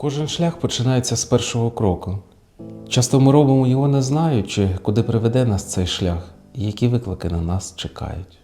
Кожен шлях починається з першого кроку. Часто ми робимо його не знаючи, куди приведе нас цей шлях і які виклики на нас чекають.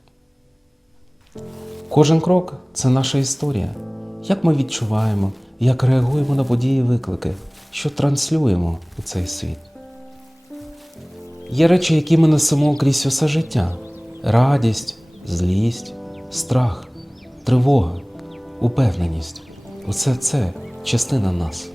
Кожен крок це наша історія. Як ми відчуваємо, як реагуємо на події і виклики, що транслюємо у цей світ. Є речі, які ми несемо крізь усе життя: радість, злість, страх, тривога, упевненість. Усе це частина нас.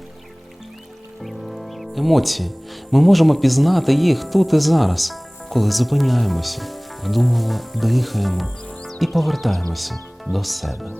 Емоції. Ми можемо пізнати їх тут і зараз, коли зупиняємося, вдумливо дихаємо і повертаємося до себе.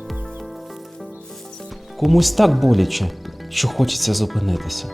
Комусь так боляче, що хочеться зупинитися,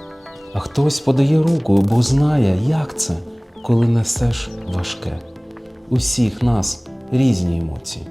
а хтось подає руку, бо знає, як це, коли несеш важке. Усіх нас різні емоції.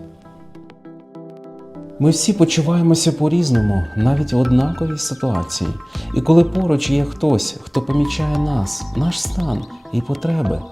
Ми всі почуваємося по-різному, навіть в однаковій ситуації. І коли поруч є хтось, хто помічає нас, наш стан і потреби,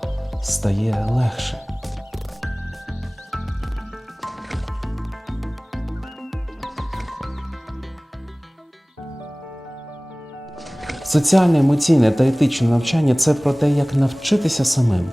стає легше. Соціальне, емоційне та етичне навчання це про те, як навчитися самим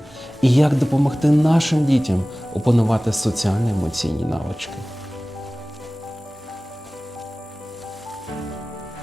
і як допомогти нашим дітям опанувати соціально-емоційні навички.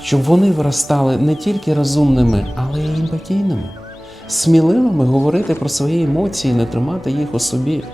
Щоб вони виростали не тільки розумними, але й емпатійними, сміливими говорити про свої емоції, не тримати їх у собі,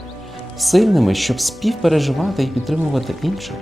сильними, щоб співпереживати і підтримувати інших,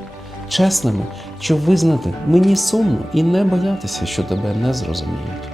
чесними, щоб визнати мені сумно і не боятися, що тебе не зрозуміють,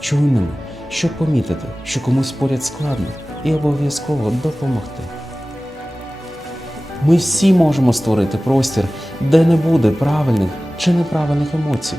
чуйними, щоб помітити, що комусь поряд складно, і обов'язково допомогти. Ми всі можемо створити простір, де не буде правильних чи неправильних емоцій,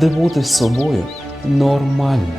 де бути з собою нормально.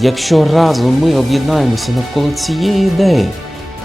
Якщо разом ми об'єднаємося навколо цієї ідеї,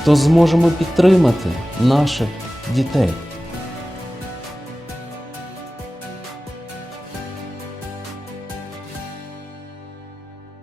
то зможемо підтримати наших дітей.